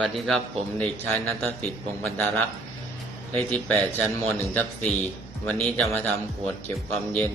วัสดีครับ ผมเด็กชายนัทสิทธิ์พงศ์พันธารักษ์เลขที่ 8 ชั้นม .1 ทับ4วันนี้จะมาทำขวดเก็บความเย็น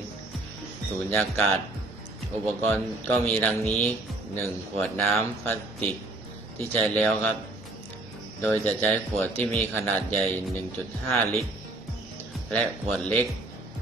สูญญากาศ อุปกรณ์ก็มีดังนี้ 1 ขวดน้ำพลาสติกที่ใช้แล้วครับ โดยจะใช้ขวดที่มีขนาดใหญ่ 1.5 ลิตร และขวดเล็ก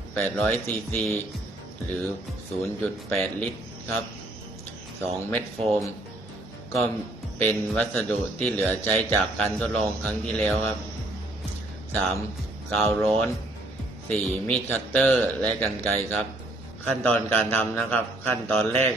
800ซีซีหรือ 0.8 ลิตรครับ 2 เม็ดโฟม ก็เป็นวัสดุที่เหลือใช้จากการทดลองครั้งที่แล้วครับ 3. กาวร้อน 4. มีดคัตเตอร์ และกรรไกรครับ ขั้นตอนการทำนะครับ ขั้นตอนแรก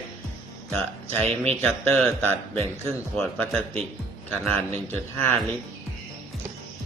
จะใช้มีดคัตเตอร์ ตัดแบ่งครึ่งขวดพลาสติกขนาด 1.5 ลิตร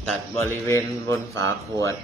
ตัดบริเวณบนฝาขวด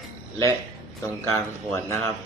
และตรงกลางขวดนะครับ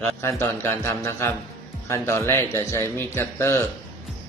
และขั้นตอนการทำนะครับ ขั้นตอนแรกจะใช้มีดคัตเตอร์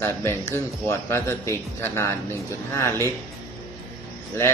ตัดแบ่งครึ่งขวดพลาสติกขนาด 1.5 ลิตร และ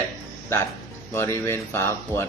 ตัดบริเวณฝาขวด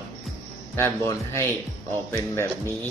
ด้านบนให้ออกเป็นแบบนี้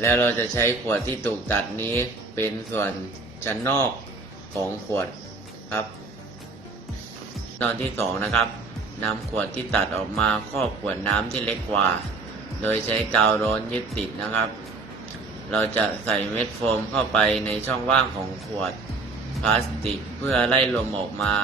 แล้วเราจะใช้ขวดที่ถูกตัดนี้เป็นส่วนชั้นนอกของขวดครับ ตอนที่สองนะครับนำขวดที่ตัดออกมาครอบขวดน้ำที่เล็กกว่า โดยใช้กาวร้อนยึดติดนะครับ เราจะใส่เม็ดโฟมเข้าไปในช่องว่างของขวดพลาสติกเพื่อไล่ลมออกมา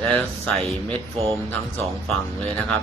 แล้วใส่เม็ดโฟมทั้งสองฝั่งเลยนะครับ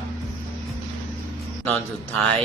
ตอนสุดท้าย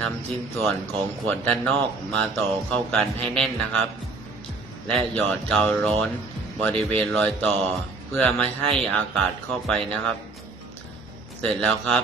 นำชิ้นส่วนของขวดด้านนอกมาต่อเข้ากันให้แน่นนะครับ และหยอดกาวร้อนบริเวณรอยต่อเพื่อไม่ให้อากาศเข้าไปนะครับ เสร็จแล้วครับ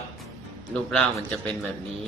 รูปร่างมันจะเป็นแบบนี้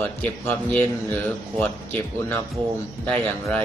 วดเก็บความเย็นหรือขวดเก็บอุณหภูมิได้อย่างไร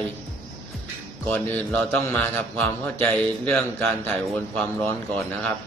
ก่อนอื่นเราต้องมาทำความเข้าใจเรื่องการถ่ายโอนความร้อนก่อนนะครับ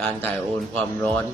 การถ่ายโอนความร้อน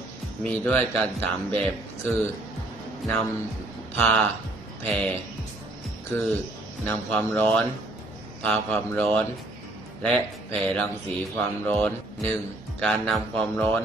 มีด้วยกันสามแบบคือนำพาแผ่คือนำความร้อน พาความร้อน และแผ่รังสีความร้อน 1. การนำความร้อน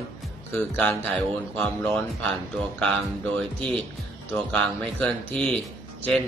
คือการถ่ายโอนความร้อนผ่านตัวกลางโดยที่ ตัวกลางไม่เคลื่อนที่ เช่น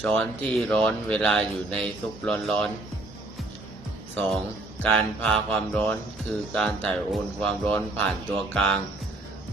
ช้อนที่ร้อนเวลาอยู่ในซุปร้อนๆ 2. การพาความร้อนคือการถ่ายโอนความร้อนผ่านตัวกลาง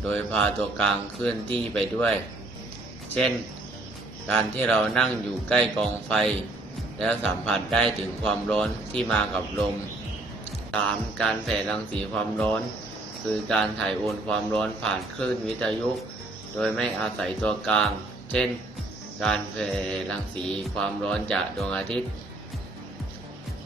โดยพาตัวกลางเคลื่อนที่ไปด้วย เช่น การที่เรานั่งอยู่ใกล้กองไฟ แล้วสัมผัสได้ถึงความร้อนที่มากับลม 3. การแผ่รังสีความร้อน คือการถ่ายโอนความร้อนผ่านคลื่นวิทยุ โดยไม่อาศัยตัวกลาง เช่น การแผ่รังสีความร้อนจากดวงอาทิตย์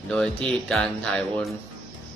โดยที่การถ่ายโอน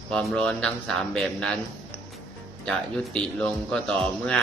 ความร้อนทั้ง 3 แบบนั้น จะยุติลงก็ต่อเมื่อ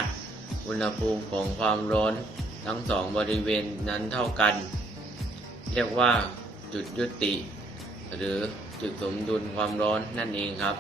อุณหภูมิของความร้อนทั้งสองบริเวณนั้นเท่ากัน เรียกว่าจุดยุติ หรือจุดสมดุลความร้อนนั่นเองครับ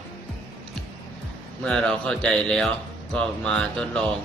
เมื่อเราเข้าใจแล้วก็มาทดลอง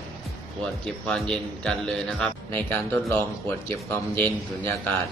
ขวดเก็บความเย็นกันเลยนะครับ ในการทดลองขวดเก็บความเย็นสุญญากาศ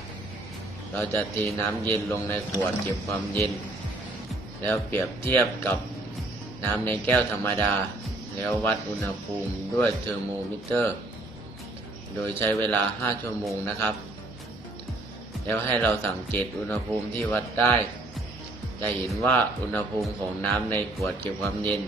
เราจะเทน้ำเย็นลงในขวดเก็บความเย็น แล้วเปรียบเทียบกับน้ำในแก้วธรรมดา แล้ววัดอุณหภูมิด้วยเทอร์โมมิเตอร์ โดยใช้เวลา 5 ชั่วโมงนะครับ แล้วให้เราสังเกตอุณหภูมิที่วัดได้ จะเห็นว่าอุณหภูมิของน้ำในขวดเก็บความเย็น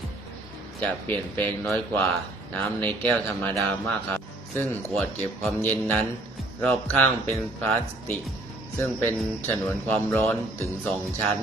จะเปลี่ยนแปลงน้อยกว่าน้ำในแก้วธรรมดามากครับ ซึ่งขวดเก็บความเย็นนั้น รอบข้างเป็นพลาสติก ซึ่งเป็นฉนวนความร้อนถึง2ชั้น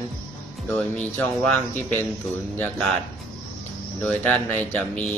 โดยมีช่องว่างที่เป็นสูญญากาศ โดยด้านในจะมี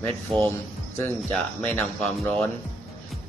เม็ดโฟม ซึ่งจะไม่นำความร้อน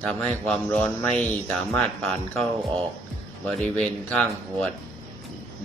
ทำให้ความร้อนไม่สามารถผ่านเข้าออกบริเวณข้างขวด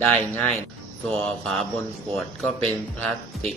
ได้ง่าย ตัวฝาบนขวดก็เป็นพลาสติก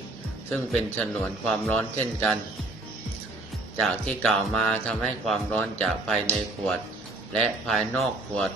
ซึ่งเป็นฉนวนความร้อนเช่นกัน จากที่กล่าวมาทำให้ความร้อนจากภายในขวด และภายนอกขวด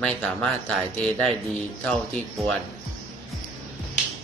ไม่สามารถถ่ายเทได้ดีเท่าที่ควร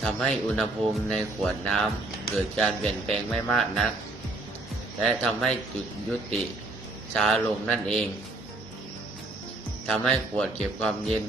ทำให้อุณหภูมิในขวดน้ำเกิดการเปลี่ยนแปลงไม่มากนัก และทำให้จุดยุติช้าลงนั่นเองทำให้ขวดเก็บความเย็น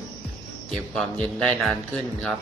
เก็บความเย็นได้นานขึ้นครับ